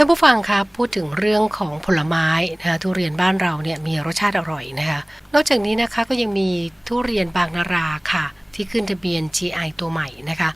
ท่านผู้ฟังครับพูดถึงเรื่องของผลไม้นะคะทุเรียนบ้านเราเนี่ยมีรสชาติอร่อยนะคะนอกจากนี้นะคะก็ยังมีทุเรียนบางนาราค่ะ ที่ขึ้นทะเบียน GI ตัวใหม่นะคะ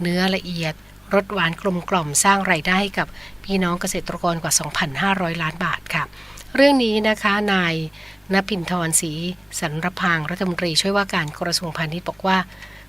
เนื้อละเอียดรสหวานกลมกล่อมสร้างไรายได้ให้กับพี่น้องเกษตรกรกว่า 2,500 ล้านบาทค่ะ เรื่องนี้นะคะนายนพินทรศรีสันรพางรัฐมนตรีช่วยว่าการกระทรวงพาณิชย์บอกว่า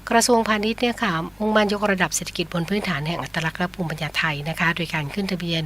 กระทรวงพาณิชย์เนี่ยค่ะมุ่งมั่นยกระดับเศรษฐกิจบนพื้นฐานแห่งอัตลักษณ์และภูมิปัญญาไทยนะคะ โดยการขึ้นทะเบียน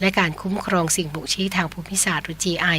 และการคุ้มครองสิ่งบ่งชี้ทางภูมิศาสตร์หรือ GI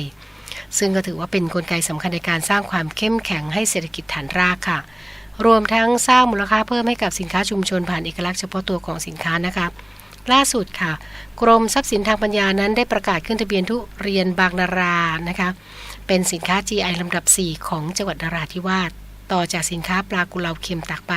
ซึ่งก็ถือว่าเป็นนกลไกสำคัญในการสร้างความเข้มแข็งให้เศรษฐกิจฐานรากค่ะ รวมทั้งสร้างมูลค่าเพิ่มให้กับสินค้าชุมชนผ่านเอกลักษณ์เฉพาะตัวของสินค้านะคะล่าสุดค่ะ กรมทรัพย์สินทางปัญญานั้นได้ประกาศขึ้นทะเบียนทุเรียนบางนารานะคะ เป็นสินค้า GI ลำดับ 4 ของจังหวัดนราธิวาส ต่อจากสินค้าปลากุเลาเค็มตากใบ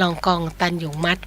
ลองกองตันหยงมัด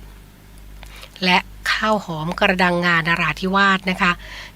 และข้าวหอมกระดังงานราธิวาสนะคะ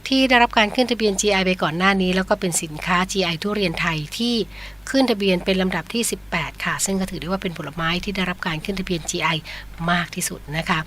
ที่ได้รับการขึ้นทะเบียน GI ไปก่อนหน้านี้ แล้วก็เป็นสินค้า GI ทุเรียนไทยที่ขึ้นทะเบียนเป็นลำดับที่18 ค่ะ ซึ่งก็ถือได้ว่าเป็นผลไม้ที่ได้รับการขึ้นทะเบียน GI มากที่สุดนะคะ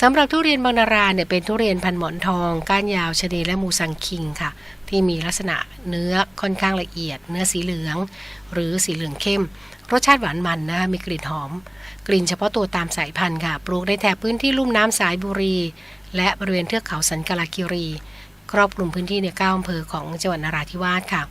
สำหรับทุเรียนบางนาราเนี่ยเป็นทุเรียนพันหมอนทอง ก้านยาวชะนีและมูซังคิงค่ะ ที่มีลักษณะเนื้อค่อนข้างละเอียด เนื้อสีเหลือง หรือสีเหลืองเข้ม รสชาติหวานมันนะคะมีกลิ่นหอม กลิ่นเฉพาะตัวตามสายพันธุ์ค่ะปลูกในแถบพื้นที่ลุ่มน้ำสายบุรี และบริเวณเทือกเขาสันกาลาคิรี ครอบคลุมพื้นที่ในเก้าอำเภอของจังหวัดนราธิวาสค่ะ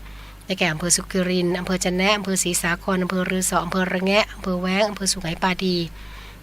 ได้แก่อำเภอสุกิรินอำเภอจันแนะอำเภอศรีสาครอำเภอรือสออำเภอระแงะอำเภอแว้งอำเภอสุไหงปาดี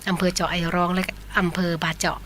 อำเภอเจาะไอร้องและอำเภอบาเจาะ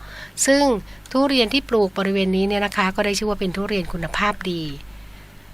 ซึ่งทุเรียนที่ปลูกบริเวณนี้เนี่ยนะคะ ก็ได้ชื่อว่าเป็นทุเรียนคุณภาพดี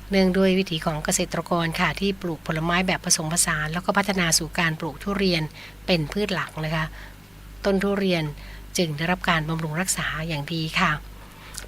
เนื่องด้วยวิถีของเกษตรกรค่ะที่ปลูกผลไม้แบบผสมผสาน แล้วก็พัฒนาสู่การปลูกทุเรียนเป็นพืชหลักนะคะ ต้นทุเรียนจึงได้รับการบำรุงรักษาอย่างดีค่ะ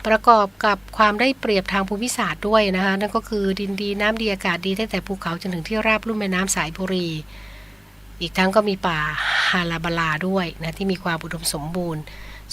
ประกอบกับความได้เปรียบทางภูมิศาสตร์ด้วยนะคะ นั่นก็คือดินดีน้ำดีอากาศดีตั้งแต่ภูเขาจนถึงที่ราบลุ่มแม่น้ำสายบุรี อีกทั้งก็มีป่าฮาราบาลาด้วยนะที่มีความอุดมสมบูรณ์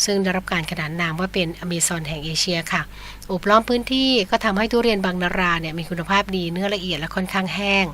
ซึ่งได้รับการขนานนามว่าเป็นอเมซอนแห่งเอเชียค่ะอบล้อมพื้นที่ก็ทำให้ทุเรียนบางนาราเนี่ยมีคุณภาพดีเนื้อละเอียดและค่อนข้างแห้ง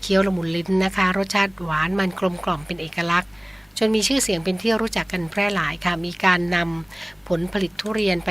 เคี้ยวละมุนลิ้นนะคะ รสชาติหวานมันกลมกล่อมเป็นเอกลักษณ์ จนมีชื่อเสียงเป็นที่รู้จักกันแพร่หลายค่ะ มีการนำผลผลิตทุเรียนไป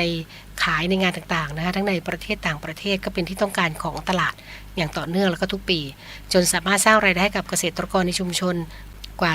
ขายในงานต่างๆนะคะทั้งในประเทศต่างประเทศก็เป็นที่ต้องการของตลาดอย่างต่อเนื่องแล้วก็ทุกปี จนสามารถสร้างรายได้กับเกษตรกรในชุมชนกว่า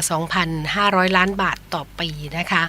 2,500 ล้านบาทต่อปีนะคะ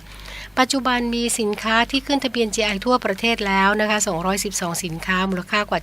ปัจจุบันมีสินค้าที่ขึ้นทะเบียน GI ทั่วประเทศแล้วนะคะ 212 สินค้ามูลค่ากว่า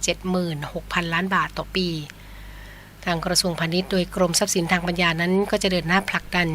76,000 ล้านบาทต่อปี ทางกระทรวงพาณิชย์โดยกรมทรัพย์สินทางปัญญานั้น ก็จะเดินหน้าผลักดัน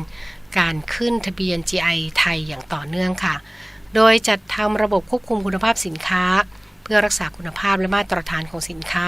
การขึ้นทะเบียน GI ไทยอย่างต่อเนื่องค่ะ โดยจัดทำระบบควบคุมคุณภาพสินค้า เพื่อรักษาคุณภาพและมาตรฐานของสินค้า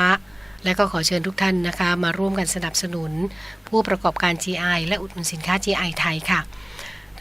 และก็ขอเชิญทุกท่านนะคะ มาร่วมกันสนับสนุน ผู้ประกอบการ GI และอุดหนุนสินค้า GI ไทยค่ะ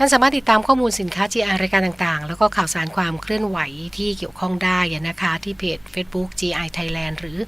ท่านสามารถติดตามข้อมูลสินค้า GI รายการต่างๆ แล้วก็ข่าวสารความเคลื่อนไหวที่เกี่ยวข้องได้นะคะที่เพจ Facebook GI Thailand หรือ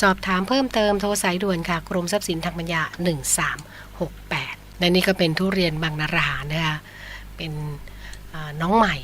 สอบถามเพิ่มเติมโทรสายด่วนค่ะ กรมทรัพย์สินทางปัญญา 1368 และนี่ก็เป็นทุเรียนบางนารานะคะเป็นน้องใหม่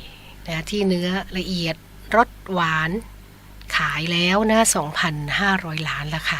นะที่เนื้อละเอียดรสหวานขายแล้วนะ2,500 ล้านแล้วค่ะ